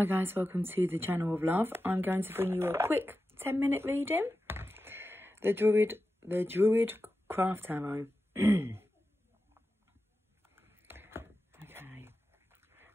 Hi guys, welcome to the channel of love. I'm going to bring you a quick 10 minute reading. The Druid, the Druid Craft Tarot. okay.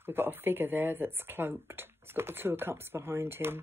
We've got a figure there that's cloaked. It's got the Two of Cups behind him.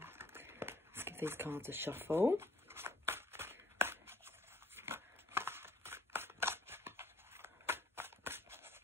Let's give these cards a shuffle.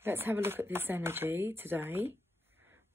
Let's have a look at this energy today.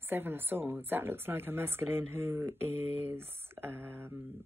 Seven of Swords. That looks like a masculine who is um,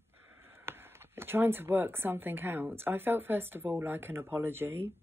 trying to work something out. I felt, first of all, like an apology.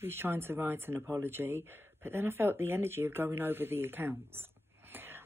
He's trying to write an apology. But then I felt the energy of going over the accounts.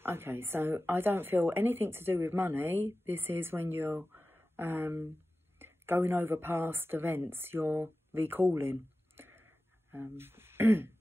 Okay, so I don't feel anything to do with money. This is when you're um, going over past events. You're recalling. Um,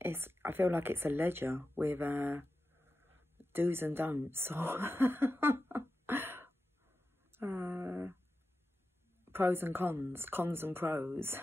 it's I feel like it's a ledger with uh, do's and don'ts or uh, pros and cons, cons and pros.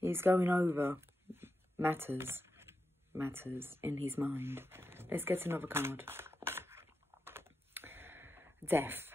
He's going over matters, matters in his mind. Let's get another card. Death.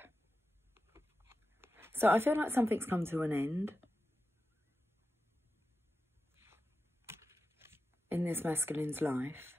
So I feel like something's come to an end. In this masculine's life,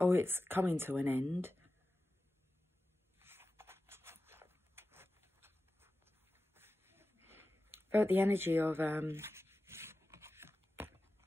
or it's coming to an end. Felt the energy of um,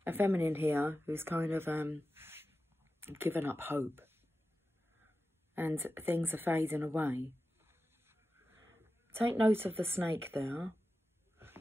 a feminine here who's kind of um, given up hope and things are fading away. Take note of the snake there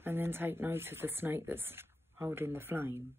and then take note of the snake that's holding the flame.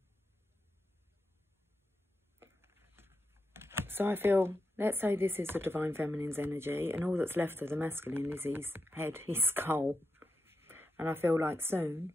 So I feel, let's say this is the Divine Feminine's energy and all that's left of the masculine is his head, his skull. And I feel like soon,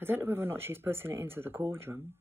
I don't know whether or not she's putting it into the cauldron.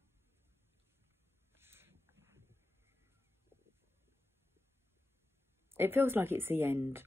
It feels like it's the end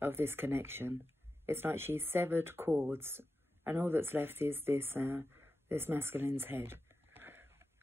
of this connection. It's like she's severed cords and all that's left is this uh, this masculine's head.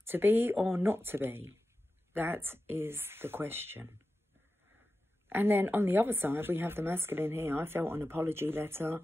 To be or not to be, that is the question. And then on the other side, we have the masculine here. I felt an apology letter,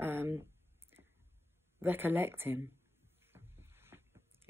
um, recollecting,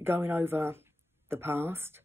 going over the past.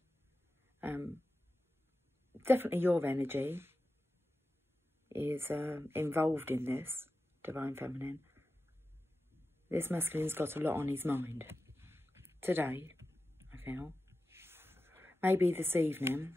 Um, definitely your energy is uh, involved in this, Divine Feminine. This masculine's got a lot on his mind. Today, I feel. Maybe this evening.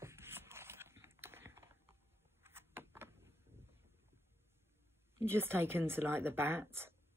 Just taken to like the bat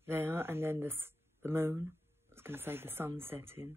there and then the, the moon. I was going to say the sun setting.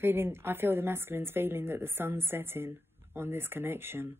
Feeling, I feel the masculine's feeling that the sun's setting on this connection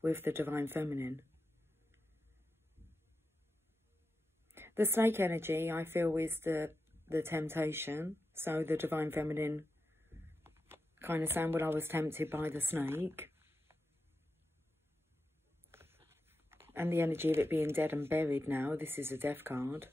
with the divine feminine. The snake energy, I feel, is the, the temptation. So the divine feminine kind of saying, well, I was tempted by the snake. And the energy of it being dead and buried now. This is a death card.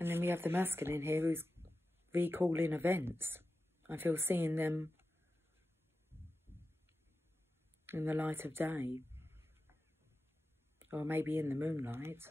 And then we have the masculine here who's recalling events. I feel seeing them in the light of day. Or maybe in the moonlight.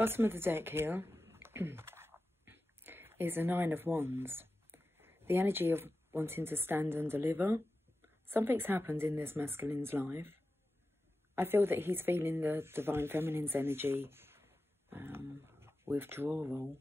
Bottom of the deck here is a Nine of Wands. The energy of wanting to stand and deliver. Something's happened in this masculine's life. I feel that he's feeling the Divine Feminine's energy um, withdrawal.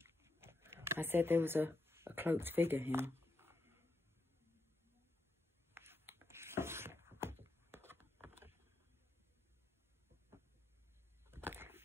I said there was a, a cloaked figure here.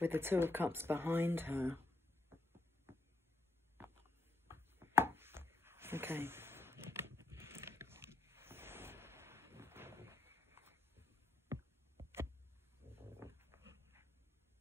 With the Two of Cups behind her. Okay.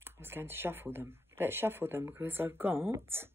I was going to shuffle them. Let's shuffle them because I've got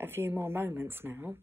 a few more moments now.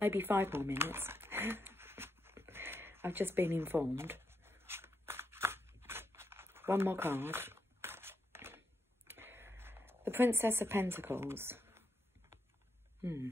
Maybe five more minutes. I've just been informed. One more card. The Princess of Pentacles. Hmm.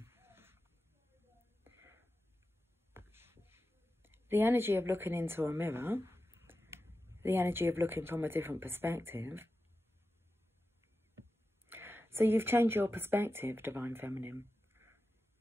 The energy of looking into a mirror, the energy of looking from a different perspective. So you've changed your perspective, Divine Feminine.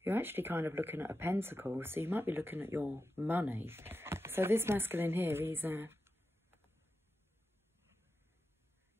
You're actually kind of looking at a pentacle, so you might be looking at your money. So this masculine here, he's uh,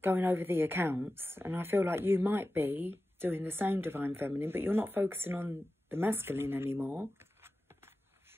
going over the accounts, and I feel like you might be doing the same Divine Feminine, but you're not focusing on the masculine anymore.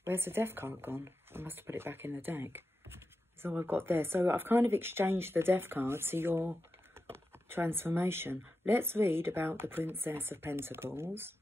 Where's the death card gone? I must have put it back in the deck. So I've got there. So I've kind of exchanged the death card to your transformation. Let's read about the Princess of Pentacles.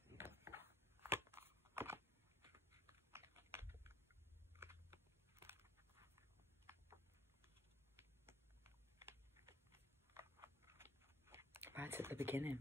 Right at the beginning.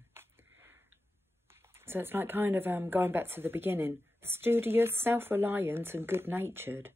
So it's like kind of um, going back to the beginning. Studious, self-reliant and good-natured.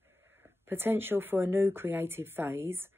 Potential for a new creative phase.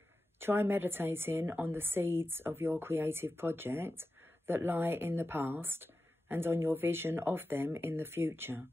Try meditating on the seeds of your creative project that lie in the past and on your vision of them in the future.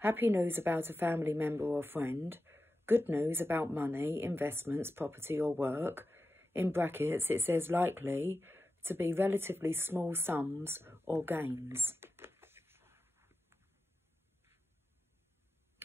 Happy news about a family member or friend. Good news about money, investments, property or work. In brackets, it says likely to be relatively small sums or gains.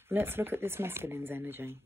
Let's look at this masculine's energy.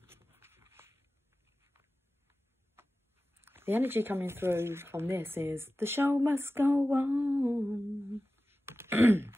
The energy coming through from this is the show must go on.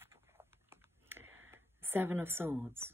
Seven of Swords.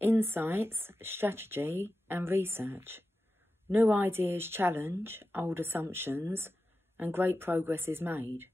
Insights, strategy and research. New ideas challenge old assumptions and great progress is made.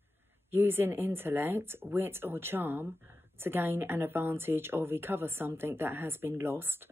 Using intellect, wit or charm to gain an advantage or recover something that has been lost,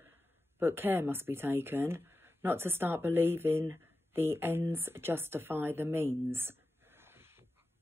but care must be taken not to start believing the ends justify the means.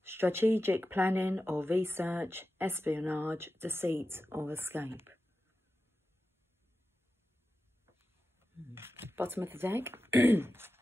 Strategic planning or research, espionage, deceit or escape. Hmm. Bottom of the deck.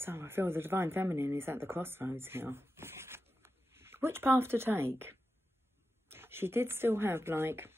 so I feel the Divine Feminine is at the crossroads here. Which path to take? She did still have, like,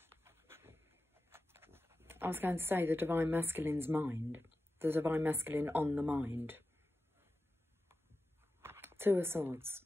I was going to say the Divine Masculine's mind. The Divine Masculine on the mind. Two of Swords.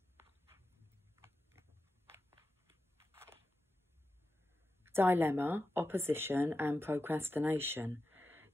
Dilemma, opposition and procrastination.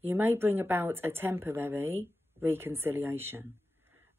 You may bring about a temporary reconciliation.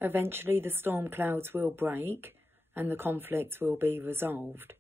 Eventually the storm clouds will break and the conflict will be resolved.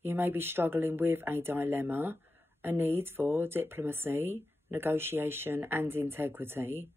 You may be struggling with a dilemma, a need for diplomacy, negotiation and integrity,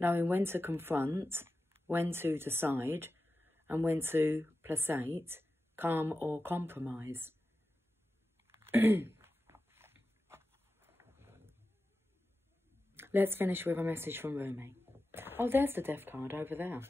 knowing when to confront, when to decide, and when to placate, calm or compromise. Let's finish with a message from Rumi. Oh, there's the death card over there.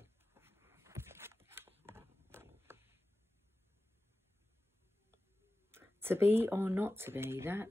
To be or not to be, that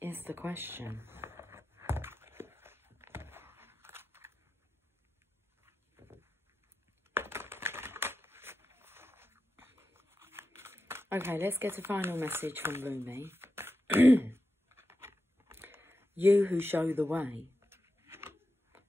is the question. Okay, let's get a final message from Rumi. you who show the way.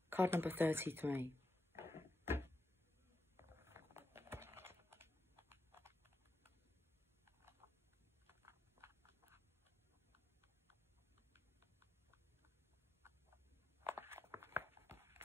Card number 33.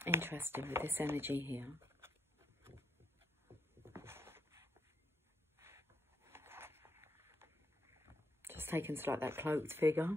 Interesting with this energy here. Just taking to like that cloaked figure.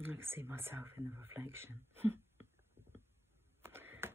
I can see myself in the reflection.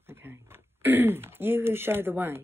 okay. you who show the way.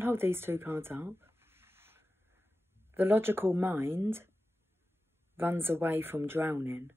I'll hold these two cards up. The logical mind runs away from drowning.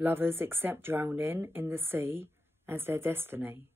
Lovers accept drowning in the sea as their destiny.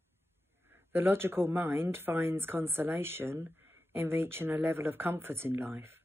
The logical mind finds consolation in reaching a level of comfort in life.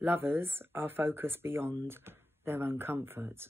Lovers are focused beyond their own comfort.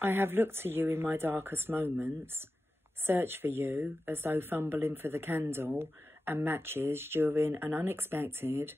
I have looked to you in my darkest moments, searched for you as though fumbling for the candle and matches during an unexpected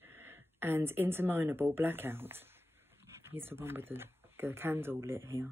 and interminable blackout. Here's the one with the, the candle lit here.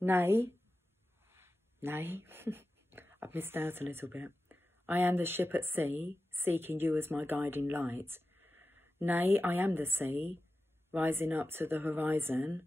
Nay, nay, I've missed out a little bit. I am the ship at sea, seeking you as my guiding light. Nay, I am the sea, rising up to the horizon,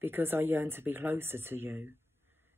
because I yearn to be closer to you.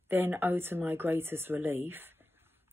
Then, oh, to my greatest relief,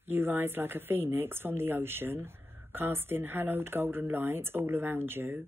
you rise like a phoenix from the ocean, casting hallowed golden light all around you,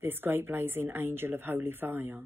this great blazing angel of holy fire.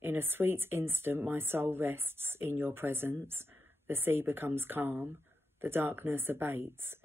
In a sweet instant, my soul rests in your presence. The sea becomes calm, the darkness abates.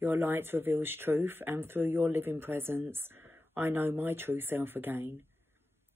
Your light reveals truth, and through your living presence, I know my true self again.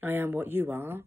I am what you are,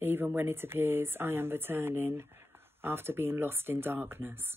even when it appears I am returning after being lost in darkness,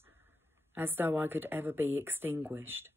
as though I could ever be extinguished.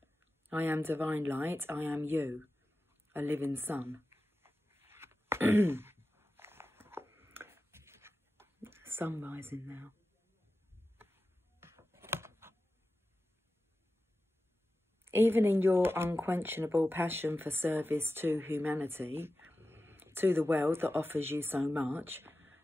I am divine light, I am you, a living sun. sun rising now. Even in your unquenchable passion for service to humanity, to the world that offers you so much,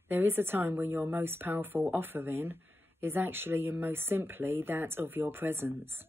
there is a time when your most powerful offering is actually and most simply that of your presence.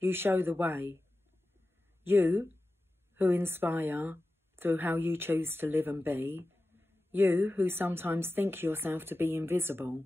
You show the way. You, who inspire through how you choose to live and be. You, who sometimes think yourself to be invisible.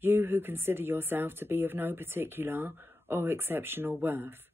You, who consider yourself to be of no particular or exceptional worth.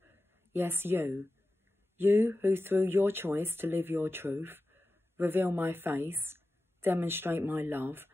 Yes, you. You, who through your choice to live your truth, reveal my face, demonstrate my love,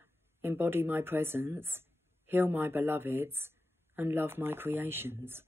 embody my presence, heal my beloveds, and love my creations.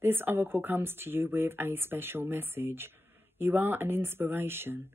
This oracle comes to you with a special message. You are an inspiration.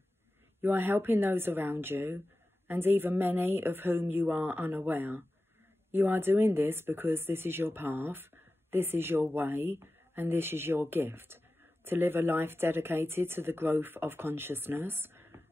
You are helping those around you, and even many of whom you are unaware. You are doing this because this is your path, this is your way, and this is your gift to live a life dedicated to the growth of consciousness,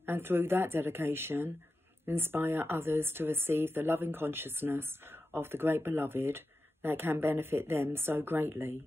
and through that dedication, inspire others to receive the loving consciousness of the great beloved that can benefit them so greatly,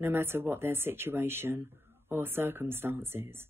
no matter what their situation or circumstances.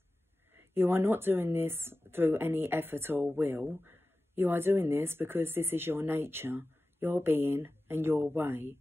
You are not doing this through any effort or will. You are doing this because this is your nature, your being, and your way.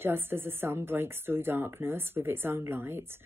Just as the sun breaks through darkness with its own light,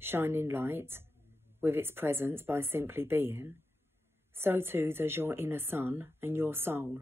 shining light, with its presence by simply being, so too does your inner sun and your soul.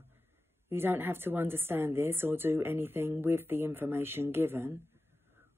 You don't have to understand this or do anything with the information given.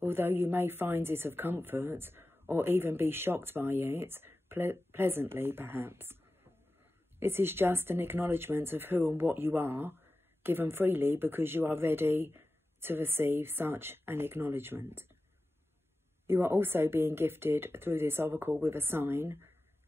Although you may find it of comfort or even be shocked by it, ple pleasantly perhaps. It is just an acknowledgement of who and what you are, given freely because you are ready to receive such an acknowledgement. You are also being gifted through this oracle with a sign,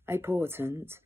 a portent.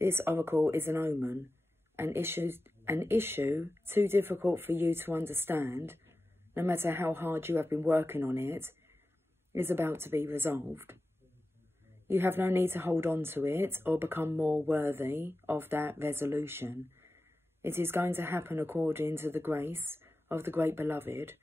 This oracle is an omen, an issue, an issue too difficult for you to understand, no matter how hard you have been working on it, is about to be resolved. You have no need to hold on to it or become more worthy of that resolution. It is going to happen according to the grace of the great beloved,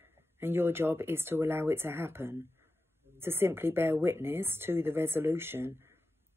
and your job is to allow it to happen to simply bear witness to the resolution,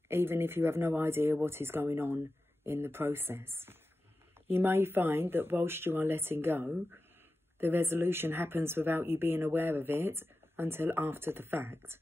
even if you have no idea what is going on in the process. You may find that whilst you are letting go, the resolution happens without you being aware of it until after the fact.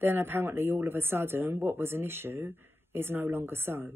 Then apparently all of a sudden what was an issue is no longer so.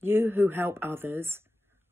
You who help others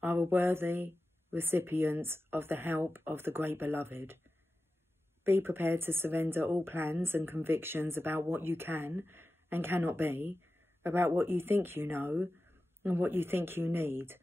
are a worthy recipient of the help of the great beloved. Be prepared to surrender all plans and convictions about what you can and cannot be, about what you think you know and what you think you need.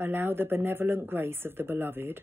Allow the benevolent grace of the beloved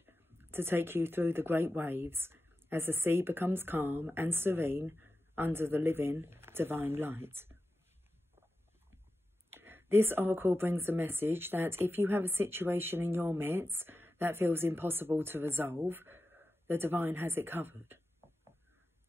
to take you through the great waves as the sea becomes calm and serene under the living divine light. This oracle brings the message that if you have a situation in your midst that feels impossible to resolve, the divine has it covered.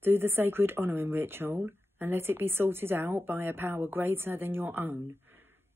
Do the sacred honouring ritual and let it be sorted out by a power greater than your own.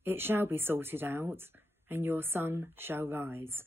It shall be sorted out, and your sun shall rise.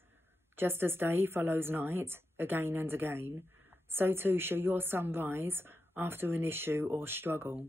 Just as day follows night, again and again, so too shall your sun rise after an issue or struggle.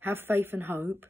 Have faith and hope,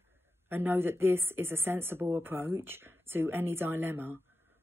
and know that this is a sensible approach to any dilemma,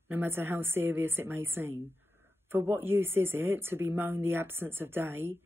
no matter how serious it may seem. For what use is it to bemoan the absence of day,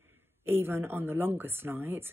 even on the longest night,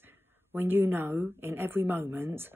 when you know in every moment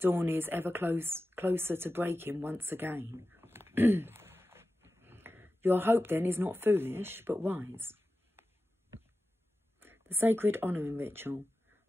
dawn is ever close, closer to breaking once again? Your hope then is not foolish, but wise. The sacred honouring ritual.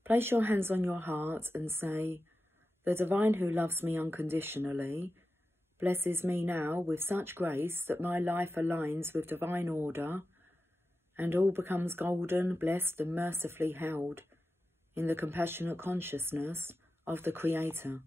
Place your hands on your heart and say, The divine who loves me unconditionally blesses me now with such grace that my life aligns with divine order and all becomes golden, blessed and mercifully held in the compassionate consciousness of the Creator.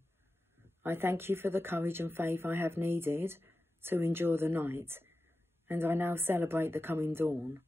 I thank you for the courage and faith I have needed to endure the night, and I now celebrate the coming dawn.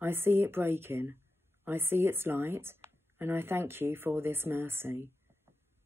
I see it breaking, I see its light, and I thank you for this mercy.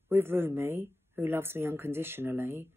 With Rumi, who loves me unconditionally,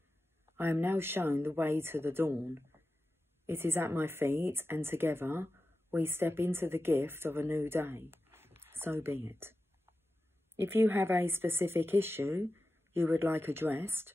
I am now shown the way to the dawn. It is at my feet, and together we step into the gift of a new day. So be it. If you have a specific issue you would like addressed,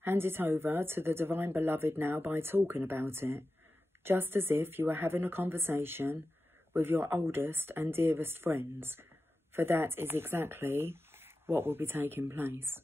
hand it over to the Divine Beloved now by talking about it, just as if you were having a conversation with your oldest and dearest friends, for that is exactly what will be taking place.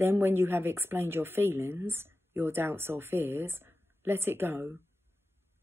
Then when you have explained your feelings, your doubts or fears, let it go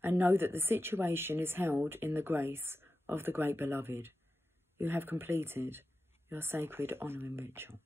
and know that the situation is held in the grace of the Great Beloved. You have completed your sacred honouring ritual.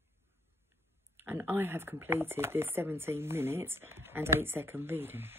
And I have completed this 17 minutes and 8 second reading.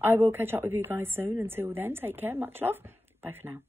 I will catch up with you guys soon. Until then, take care. Much love. Bye for now.